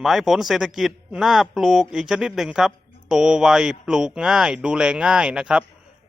ไม้ผลเศรษฐกิจหน่าปลูกอีกชนิดหนึ่งครับ โตไวปลูกง่ายดูแลง่ายนะครับ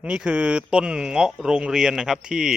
นี่คือต้นเงาะโรงเรียนนะครับที่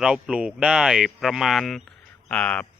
เราปลูกได้ประมาณ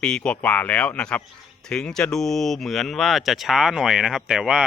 ปีกว่าๆแล้วนะครับ ถึงจะดูเหมือนว่าจะช้าหน่อยนะครับ แต่ว่า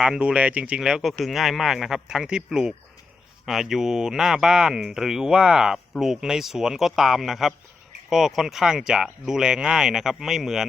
การดูแลจริง ๆ แล้วก็คือง่ายมากนะครับ ทั้งที่ปลูกออยู่หน้าบ้านหรือว่าปลูกในสวนก็ตามนะครับ ก็ค่อนข้างจะดูแลง่ายนะครับ ไม่เหมือน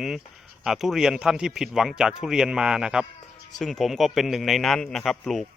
ทุเรียนท่านที่ผิดหวังจากทุเรียนมานะครับ ซึ่งผมก็เป็นหนึ่งในนั้นนะครับปลูก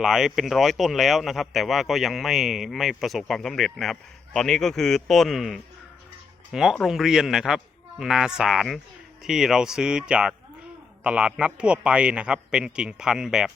หลายเป็นร้อยต้นแล้วนะครับ แต่ว่าก็ยังไม่ไม่ประสบความสำเร็จนะครับ ตอนนี้ก็คือต้นเงาะโรงเรียนนะครับ นาสารที่เราซื้อจากตลาดนัดทั่วไปนะครับ เป็นกิ่งพันธุ์แบบ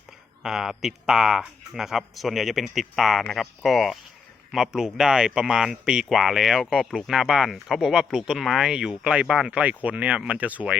ติดตานะครับ ส่วนใหญ่จะเป็นติดตานะครับ ก็ มาปลูกได้ประมาณปีกว่าแล้วก็ปลูกหน้าบ้าน เขาบอกว่าปลูกต้นไม้อยู่ใกล้บ้านใกล้คนเนี่ยมันจะสวย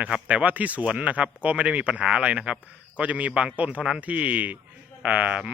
นะครับ แต่ว่าที่สวนนะครับก็ไม่ได้มีปัญหาอะไรนะครับ ก็จะมีบางต้นเท่านั้นที่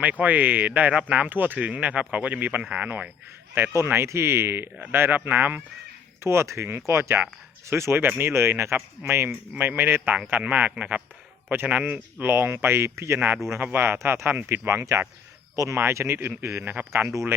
ไม่ค่อยได้รับน้ำทั่วถึงนะครับ เขาก็จะมีปัญหาหน่อย แต่ต้นไหนที่ได้รับน้ำทั่วถึงก็จะสวยๆแบบนี้เลยนะครับไม่ไม่ไม่ได้ต่างกันมากนะครับ เพราะฉะนั้นลองไปพิจารณาดูนะครับว่าถ้าท่านผิดหวังจาก ต้นไม้ชนิดอื่นๆนะครับ การดูแล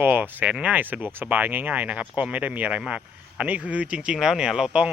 ก็แสนง่ายสะดวกสบายง่ายๆนะครับ ก็ไม่ได้มีอะไรมาก อันนี้คือจริง ๆ แล้วเนี่ยเราต้อง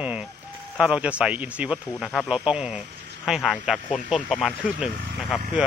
ถ้าเราจะใส่อินทรีย์วัตถุนะครับ เราต้องให้ห่างจากโคนต้นประมาณคืบหนึ่งนะครับ เพื่อ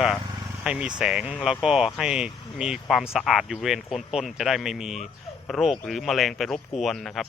ให้มีแสงแล้วก็ให้มีความสะอาดอยู่บริเวณโคนต้นจะได้ไม่มีโรคหรือแมลงไปรบกวนนะครับ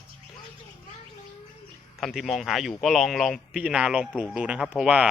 ท่านที่มองหาอยู่ก็ลองลองพิจารณาลองปลูกดูนะครับ เพราะว่า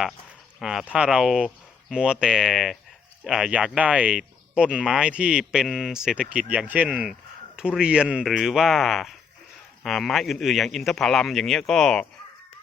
ถ้าเรามัวแต่ อยากได้ต้นไม้ที่เป็นเศรษฐกิจอย่างเช่นทุเรียนหรือว่าอ่าไม้อื่นๆ อย่างอินทผลัมอย่างเงี้ยก็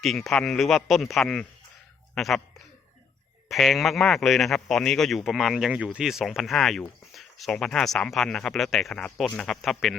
กิ่งพันธุ์หรือว่าต้นพันธุ์นะครับ แพงมากๆเลยนะครับ ตอนนี้ก็อยู่ประมาณยังอยู่ที่ 2,500 อยู่ 2,500 3,000นะครับแล้วแต่ขนาดต้นนะครับถ้าเป็น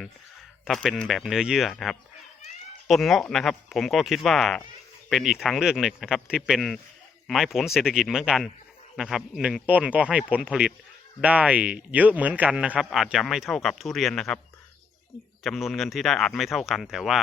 ถ้าเป็นแบบเนื้อเยื่อนะครับ ต้นเงาะนะครับ ผมก็คิดว่าเป็นอีกทางเลือกหนึ่งนะครับที่เป็นไม้ผลเศรษฐกิจเหมือนกัน นะครับหนึ่งต้นก็ให้ผลผลิตได้เยอะเหมือนกันนะครับ อาจจะไม่เท่ากับทุเรียนนะครับจำนวนเงินที่ได้อาจไม่เท่ากัน แต่ว่า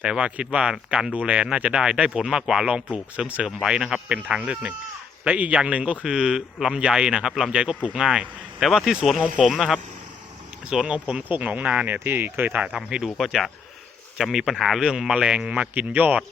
แต่ว่าคิดว่าการดูแลน่าจะได้ได้ผลมากกว่าลองปลูกเสริมๆไว้นะครับ เป็นทางเลือกหนึ่ง และอีกอย่างหนึ่งก็คือลำไยนะครับลำไยก็ปลูกง่าย แต่ว่าที่สวนของผมนะครับ สวนของผมโคกหนองนาเนี่ยที่เคยถ่ายทำให้ดูก็จะจะมีปัญหาเรื่องแมลงมากินยอด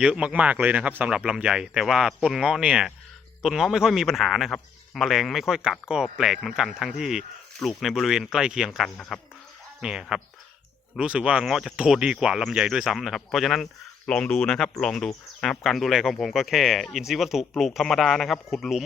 เยอะมากๆเลยนะครับสำหรับลำไยแต่ว่าต้นเงาะเนี่ย ต้นเงาะไม่ค่อยมีปัญหานะครับแมลงไม่ค่อยกัดก็แปลกเหมือนกันทั้งที่ปลูกในบริเวณใกล้เคียงกันนะครับเนี่ยครับ รู้สึกว่าเงาะจะโตดีกว่าลำไยด้วยซ้ำนะครับ เพราะฉะนั้นลองดูนะครับลองดูนะครับการดูแลของผมก็แค่อินทรีย์วัตถุปลูกธรรมดานะครับ ขุดหลุม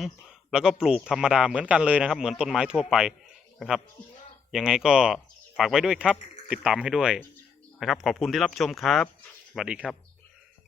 แล้วก็ปลูกธรรมดาเหมือนกันเลยนะครับ เหมือนต้นไม้ทั่วไปนะครับยังไงก็ฝากไว้ด้วยครับ ติดตามให้ด้วยนะครับ ขอบคุณที่รับชมครับสวัสดีครับ